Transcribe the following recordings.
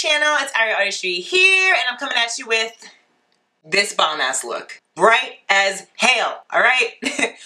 channel. It's Aryelle Artistry here, and I'm coming at you with this bomb ass look. Bright as hell, all right?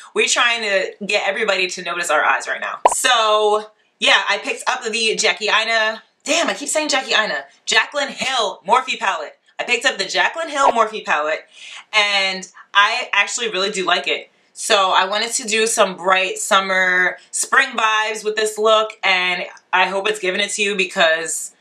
We're trying to get everybody to notice our eyes right now. So, yeah, I picked up the Jackie Aina, damn, I keep saying Jackie Aina, Jaclyn Hill Morphe palette. I picked up the Jaclyn Hill Morphe palette, and I actually really do like it. So I wanted to do some bright summer spring vibes with this look and I hope it's giving it to you because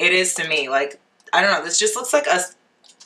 it is to me. Like, I don't know, this just looks like a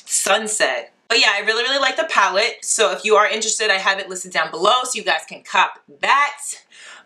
sunset. But yeah, I really, really like the palette. So if you are interested, I have it listed down below so you guys can cop that.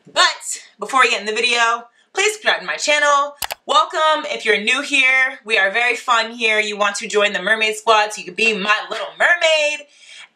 But before we get in the video, please subscribe to my channel. Welcome if you're new here. We are very fun here. You want to join the mermaid squad so you can be my little mermaid.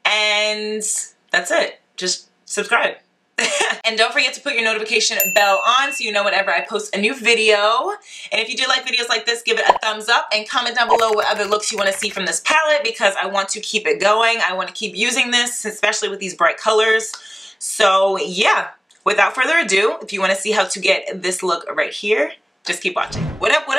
And that's it. Just subscribe. and don't forget to put your notification bell on so you know whenever I post a new video. And if you do like videos like this, give it a thumbs up and comment down below what other looks you want to see from this palette because I want to keep it going. I want to keep using this, especially with these bright colors. So yeah, without further ado, if you want to see how to get this look right here, just keep watching. What up, what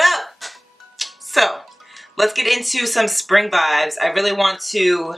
up? So, let's get into some spring vibes. I really want to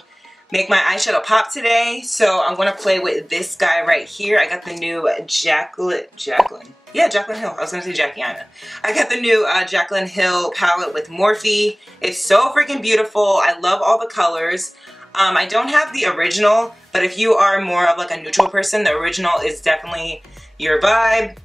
make my eyeshadow pop today. So I'm going to play with this guy right here. I got the new Jacqueline, Jacqueline. Yeah, Jaclyn Hill. I was going to say Jackie Aina. I got the new uh, Jaclyn Hill palette with Morphe. It's so freaking beautiful. I love all the colors. Um, I don't have the original, but if you are more of like a neutral person, the original is definitely your vibe.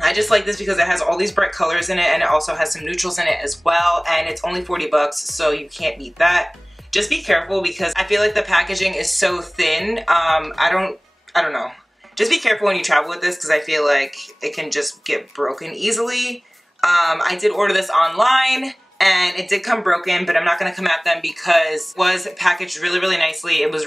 I just like this because it has all these bright colors in it and it also has some neutrals in it as well and it's only 40 bucks so you can't beat that just be careful because I feel like the packaging is so thin. Um, I don't, I don't know. Just be careful when you travel with this because I feel like it can just get broken easily. Um, I did order this online and it did come broken, but I'm not going to come at them because it was packaged really, really nicely. It was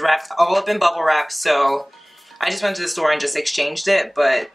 wrapped all up in bubble wrap, so I just went to the store and just exchanged it, but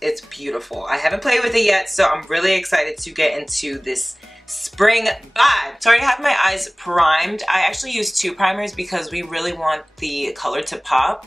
it's beautiful. I haven't played with it yet, so I'm really excited to get into this spring vibe. So I already have my eyes primed. I actually use two primers because we really want the color to pop.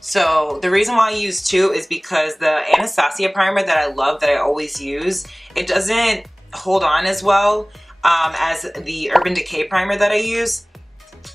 So the reason why I use two is because the Anastasia primer that I love, that I always use, it doesn't hold on as well um, as the Urban Decay primer that I use.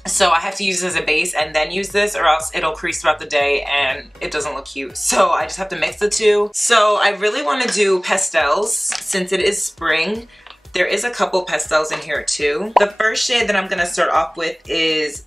So I have to use as a base and then use this or else it'll crease throughout the day and it doesn't look cute. So I just have to mix the two. So I really want to do pastels since it is spring. There is a couple pastels in here too. The first shade that I'm to start off with is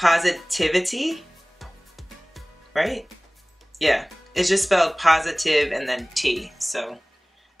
Positivity, right? Yeah, it's just spelled positive and then T, so.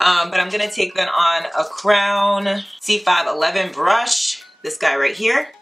um, but I'm to take that on a Crown C511 brush, this guy right here.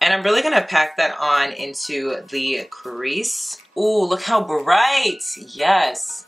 And I'm really to pack that on into the crease. Ooh, look how bright. Yes.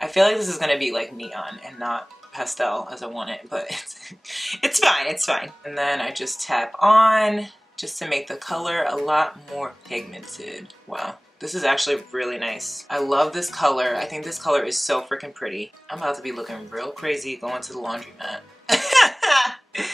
I feel like this is going to be like neon and not pastel as I want it, but it's, it's fine, it's fine. And then I just tap on just to make the color a lot more pigmented. Wow. This is actually really nice. I love this color. I think this color is so freaking pretty. I'm about to be looking real crazy going to the laundromat.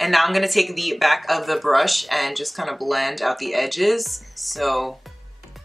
and now I'm gonna take the back of the brush and just kind of blend out the edges. So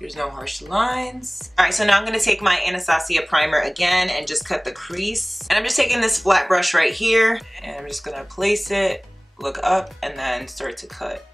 there's no harsh lines. All right, so now I'm gonna take my Anastasia primer again and just cut the crease. And I'm just taking this flat brush right here and I'm just gonna place it, look up, and then start to cut.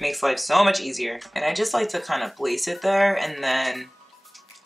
Makes life so much easier. And I just like to kind of place it there and then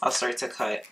I'll start to cut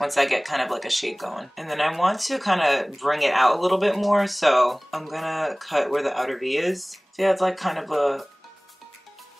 once I get kind of like a shape going. And then I want to kind of bring it out a little bit more, so I'm gonna cut where the outer V is. See, it's like kind of a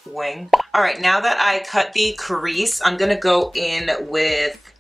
wing. All right, now that I cut the crease, I'm gonna go in with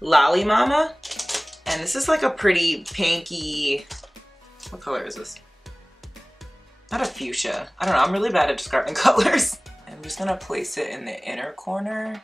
Lolly Mama. And this is like a pretty pinky, what color is this? Not a fuchsia. I don't know, I'm really bad at describing colors. I'm just gonna place it in the inner corner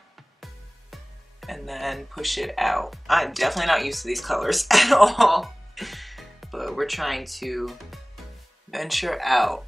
and then push it out. I'm definitely not used to these colors at all, but we're trying to venture out.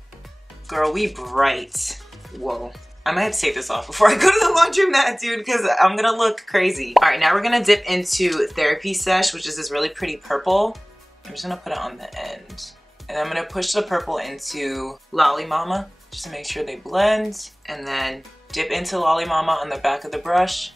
Girl, we bright. Whoa. I might have to take this off before I go to the laundromat, dude, because I'm gonna look crazy. All right, now we're gonna dip into Therapy Sesh, which is this really pretty purple. I'm just gonna put it on the end. And I'm gonna push the purple into Lolly Mama, just to make sure they blend. And then dip into Lolly Mama on the back of the brush.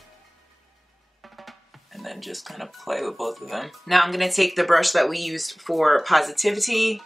And then just kind of play with both of them. Now I'm gonna take the brush that we used for positivity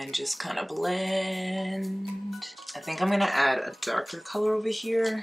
and just kind of blend. I think I'm gonna add a darker color over here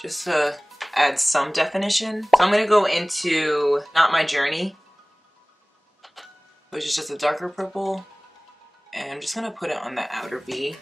just to add some definition. So I'm gonna go into Not My Journey, which is just a darker purple. And I'm just gonna put it on the outer V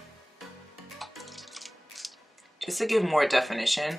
just to give more definition.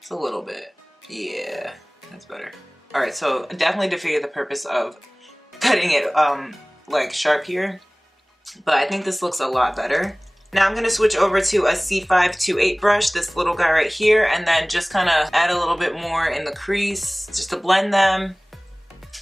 It's a little bit. Yeah, that's better. All right, so definitely defeated the purpose of cutting it um, like sharp here, but I think this looks a lot better. Now I'm gonna switch over to a C528 brush, this little guy right here, and then just kind of add a little bit more in the crease just to blend them.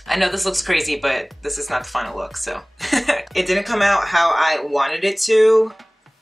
I know this looks crazy, but this is not the final look, so. it didn't come out how I wanted it to.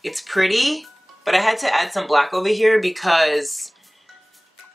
It's pretty, but I had to add some black over here because,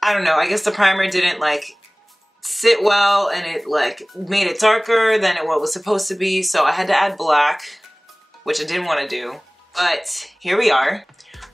I don't know, I guess the primer didn't like sit well and it like made it darker than it what was supposed to be. So I had to add black, which I didn't want to do. But here we are.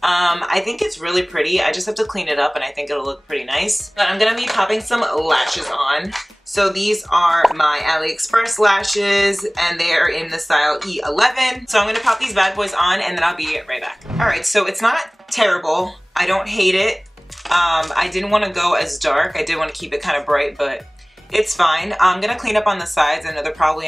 Um, I think it's really pretty. I just have to clean it up and I think it'll look pretty nice. But I'm gonna be popping some lashes on. So these are my AliExpress lashes and they are in the style E11. So I'm gonna pop these bad boys on and then I'll be right back. All right, so it's not terrible. I don't hate it. Um, I didn't want to go as dark. I did want to keep it kind of bright, but it's fine. I'm gonna clean up on the sides. I know they're probably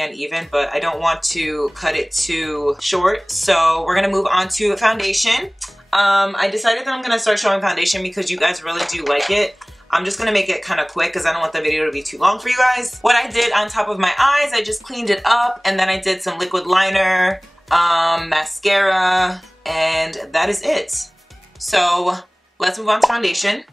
uneven, but I don't want to cut it too short. So we're gonna move on to foundation. Um, I decided that I'm gonna start showing foundation because you guys really do like it. I'm just gonna make it kind of quick because I don't want the video to be too long for you guys. What I did on top of my eyes, I just cleaned it up and then I did some liquid liner, um, mascara, and that is it. So let's move on to foundation.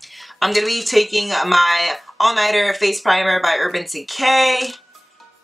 I'm going to be taking my All Nighter Face Primer by Urban Decay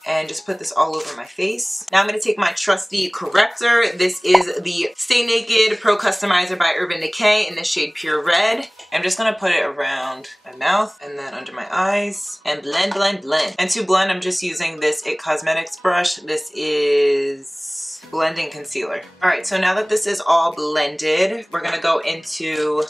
and just put this all over my face. Now I'm going to take my trusty corrector. This is the Stay Naked Pro Customizer by Urban Decay in the shade Pure Red. I'm just going to put it around my mouth and then under my eyes and blend, blend, blend. And to blend, I'm just using this IT Cosmetics brush. This is blending concealer. All right, so now that this is all blended, we're gonna go into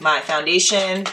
my foundation.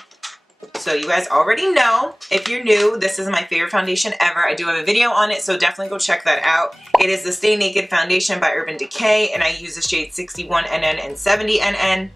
So you guys already know, if you're new, this is my favorite foundation ever. I do have a video on it, so definitely go check that out. It is the Stay Naked Foundation by Urban Decay, and I use the shade 61NN and 70NN.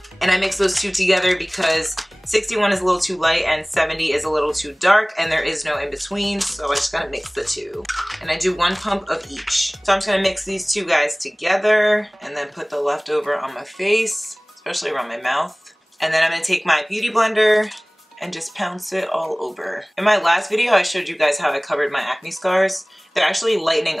And I mix those two together because 61 is a little too light and 70 is a little too dark and there is no in between. So I just gotta mix the two. And I do one pump of each. So I'm just gonna mix these two guys together and then put the leftover on my face, especially around my mouth. And then I'm gonna take my beauty blender and just pounce it all over. In my last video, I showed you guys how I covered my acne scars. They're actually lightening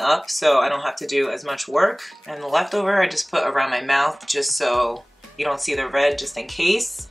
up so I don't have to do as much work. And the leftover I just put around my mouth just so you don't see the red just in case.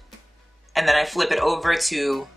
And then I flip it over to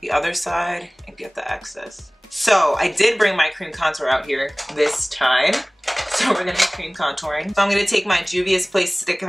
the other side and get the excess. So I did bring my cream contour out here this time. So we're gonna be cream contouring. So I'm gonna take my Juvia's Place Stick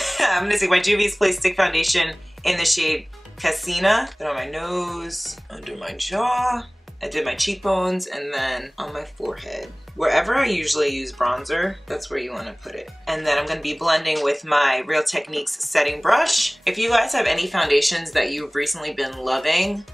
I'm gonna take my Juvia's Place Stick Foundation in the shade Casina. Put on my nose, under my jaw, I did my cheekbones and then on my forehead. Wherever I usually use bronzer, that's where you want to put it. And then I'm to be blending with my Real Techniques setting brush. If you guys have any foundations that you've recently been loving,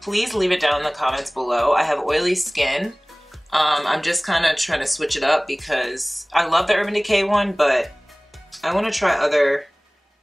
please leave it down in the comments below. I have oily skin. Um, I'm just kind of trying to switch it up because I love the Urban Decay one, but I want to try other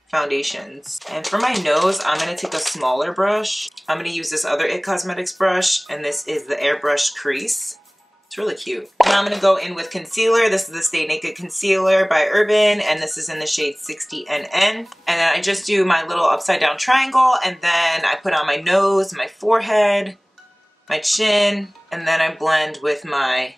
foundations. And for my nose, I'm going to take a smaller brush. I'm going to use this other IT Cosmetics brush, and this is the Airbrush Crease. It's really cute. Now I'm going to go in with concealer. This is the Stay Naked Concealer by Urban, and this is in the shade 60NN. And then I just do my little upside down triangle, and then I put on my nose, my forehead, my chin, and then I blend with my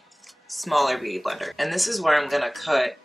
smaller beauty blender. And this is where I'm going to cut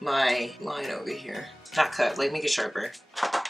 my line over here. Not cut, like make it sharper.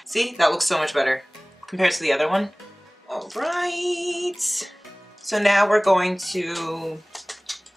See, that looks so much better compared to the other one. All right. So now we're going to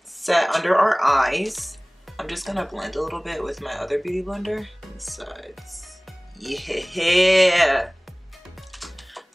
set under our eyes. I'm just gonna blend a little bit with my other beauty blender the sides. Yeah.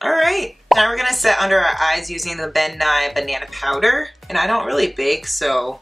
All right, now we're gonna set under our eyes using the Ben Nye Banana Powder. And I don't really bake, so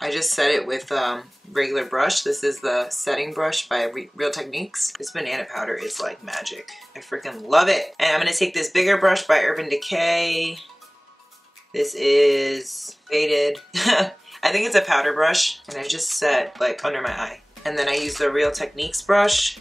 I just set it with um, regular brush. This is the setting brush by Re Real Techniques. This banana powder is like magic. I freaking love it. And I'm gonna take this bigger brush by Urban Decay. This is faded. I think it's a powder brush and I just set like under my eye. And then I use the Real Techniques brush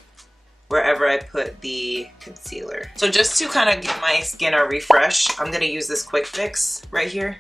wherever I put the concealer. So just to kind of give my skin a refresh, I'm gonna use this Quick Fix right here.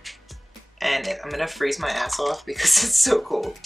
And I'm gonna freeze my ass off because it's so cold.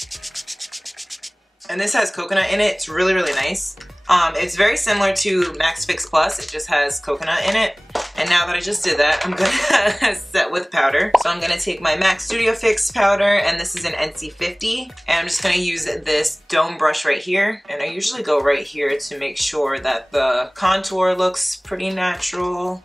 And this has coconut in it. It's really, really nice. Um, it's very similar to Max Fix Plus. It just has coconut in it. And now that I just did that, I'm gonna set with powder. So I'm gonna take my MAC Studio Fix powder, and this is an NC50. And I'm just gonna use this dome brush right here. And I usually go right here to make sure that the contour looks pretty natural.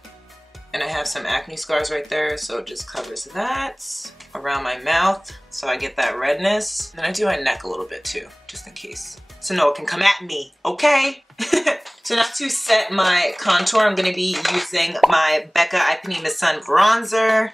And I have some acne scars right there, so it just covers that around my mouth so I get that redness. And I do my neck a little bit too, just in case. So no one can come at me, okay? so now to set my contour, I'm gonna be using my Becca Ipanema Sun bronzer.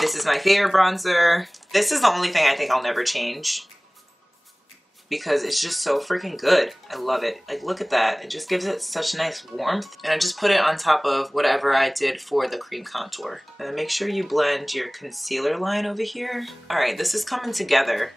This is my favorite bronzer. This is the only thing I think I'll never change because it's just so freaking good. I love it. Like, look at that. It just gives it such nice warmth. And I just put it on top of whatever I did for the cream contour. And then make sure you blend your concealer line over here. All right, this is coming together.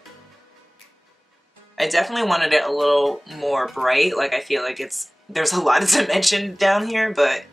I definitely wanted it a little more bright. Like, I feel like it's, there's a lot of dimension down here, but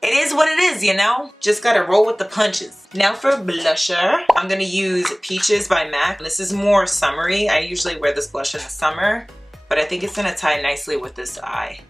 it is what it is, you know? Just gotta roll with the punches. Now for blusher, I'm gonna use Peaches by MAC. This is more summery. I usually wear this blush in the summer, but I think it's gonna tie nicely with this eye.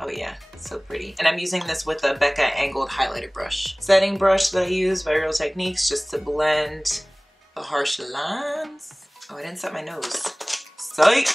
Oh yeah, so pretty. And I'm using this with a Becca angled highlighter brush. Setting brush that I use by Real Techniques just to blend the harsh lines. Oh, I didn't set my nose. Psych!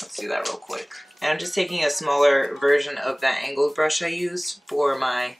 Let's do that real quick. And I'm just taking a smaller version of that angled brush I used for my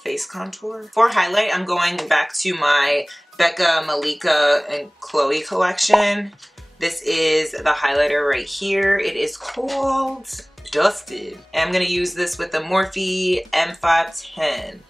face contour. For highlight, I'm going back to my Becca, Malika, and Khloé collection. This is the highlighter right here. It is called Dusted. And I'm gonna use this with the Morphe M510.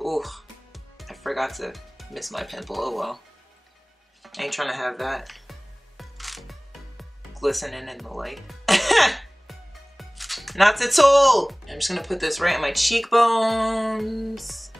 Ooh, I forgot to miss my pimple, oh well. I ain't trying to have that glistening in the light. Not at all. I'm just gonna put this right on my cheekbones,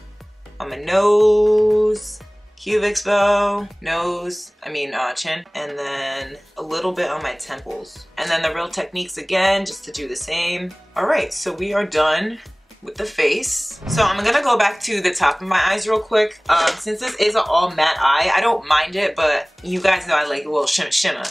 on my nose, cupid bow, nose, I mean uh, chin, and then a little bit on my temples. And then the Real Techniques again, just to do the same. All right, so we are done with the face. So I'm gonna go back to the top of my eyes real quick. Um, since this is an all matte eye, I don't mind it, but you guys know I like a little shimmer shimmer.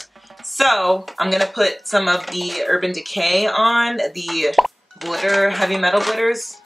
So I'm gonna put some of the Urban Decay on, the glitter, heavy metal glitters.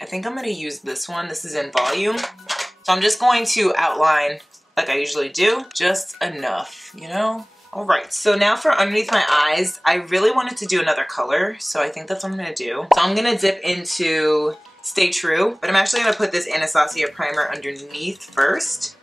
I think I'm gonna use this one. This is in volume. So I'm just going to outline like I usually do, just enough, you know? All right, so now for underneath my eyes, I really wanted to do another color, so I think that's what I'm gonna do. So I'm gonna dip into Stay True, but I'm actually gonna put this Anastasia primer underneath first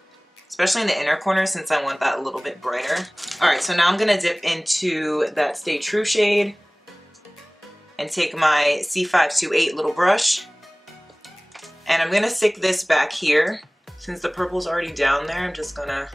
especially in the inner corner since I want that a little bit brighter. All right, so now I'm gonna dip into that Stay True shade and take my C528 little brush and I'm gonna stick this back here. Since the purple's already down there, I'm just gonna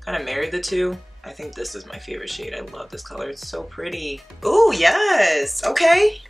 kind of marry the two. I think this is my favorite shade. I love this color. It's so pretty. Oh, yes. Okay.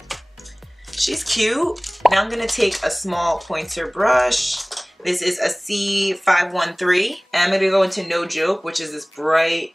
She's cute. Now I'm to take a small pointer brush this is a C513. And I'm going to go into No Joke, which is this bright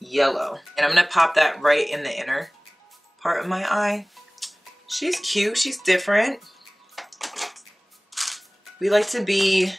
yellow. And I'm going to pop that right in the inner part of my eye. She's cute. She's different. We like to be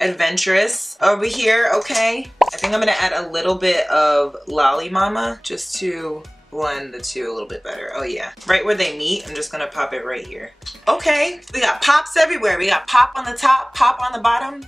adventurous over here, okay? I think I'm going to add a little bit of Lolly Mama just to blend the two a little bit better. Oh yeah, right where they meet, I'm just gonna pop it right here. Okay, we got pops everywhere. We got pop on the top, pop on the bottom.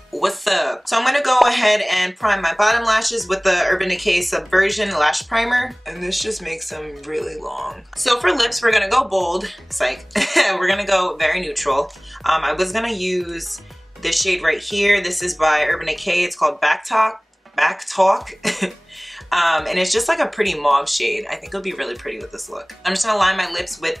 What's up? So I'm gonna go ahead and prime my bottom lashes with the Urban Decay Subversion Lash Primer. And this just makes them really long. So for lips, we're gonna go bold. Psych. we're gonna go very neutral. Um, I was gonna use this shade right here. This is by Urban Decay. It's called Back Talk. Back Talk. Um, and it's just like a pretty mauve shade. I think it'll be really pretty with this look. I'm just gonna line my lips with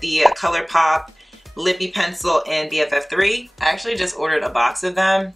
the ColourPop Lippie Pencil in BFF3. I actually just ordered a box of them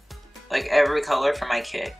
like every color for my kit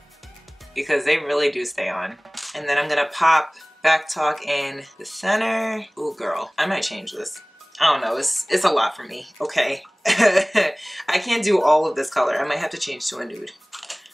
because they really do stay on. And then I'm gonna pop Back Talk in the center. Ooh, girl, I might change this. I don't know, it's, it's a lot for me, okay? I can't do all of this color. I might have to change to a nude.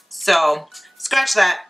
So, scratch that.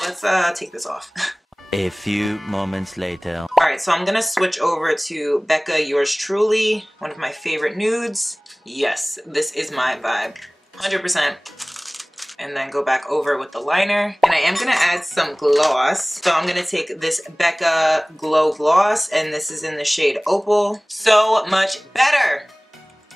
Let's uh, take this off. A few moments later. Alright, so I'm gonna switch over to Becca Yours Truly, one of my favorite nudes. Yes, this is my vibe. 100% and then go back over with the liner. And I am gonna add some gloss. So I'm gonna take this Becca Glow Gloss and this is in the shade Opal. So much better.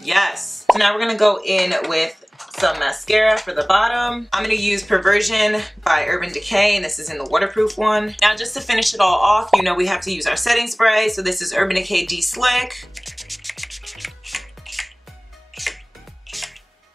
Yes. So now we're gonna go in with some mascara for the bottom. I'm gonna use Perversion by Urban Decay, and this is in the waterproof one. Now just to finish it all off, you know we have to use our setting spray. So this is Urban Decay De-Slick.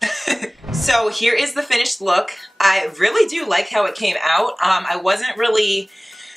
So here is the finished look. I really do like how it came out. Um, I wasn't really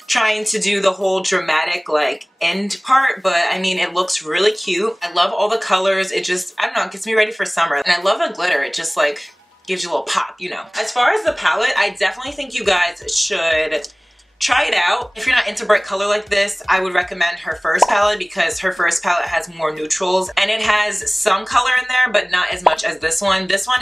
trying to do the whole dramatic like end part but I mean it looks really cute. I love all the colors. It just I don't know it gets me ready for summer and I love the glitter. It just like gives you a little pop you know. As far as the palette I definitely think you guys should try it out. If you're not into bright color like this, I would recommend her first palette because her first palette has more neutrals and it has some color in there, but not as much as this one. This one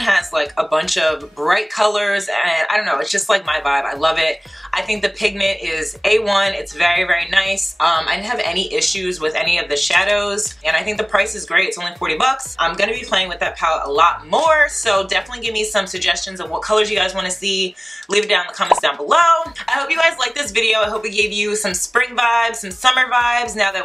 has like a bunch of bright colors and I don't know, it's just like my vibe. I love it. I think the pigment is A1. It's very, very nice. Um, I didn't have any issues with any of the shadows and I think the price is great. It's only 40 bucks. I'm gonna be playing with that palette a lot more, so definitely give me some suggestions of what colors you guys wanna see. Leave it down in the comments down below. I hope you guys like this video. I hope it gave you some spring vibes, some summer vibes now that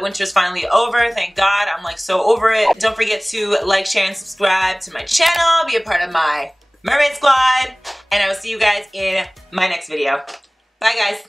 winter's finally over. Thank God, I'm like so over it. Don't forget to like, share, and subscribe to my channel. Be a part of my mermaid squad. And I will see you guys in my next video. Bye guys.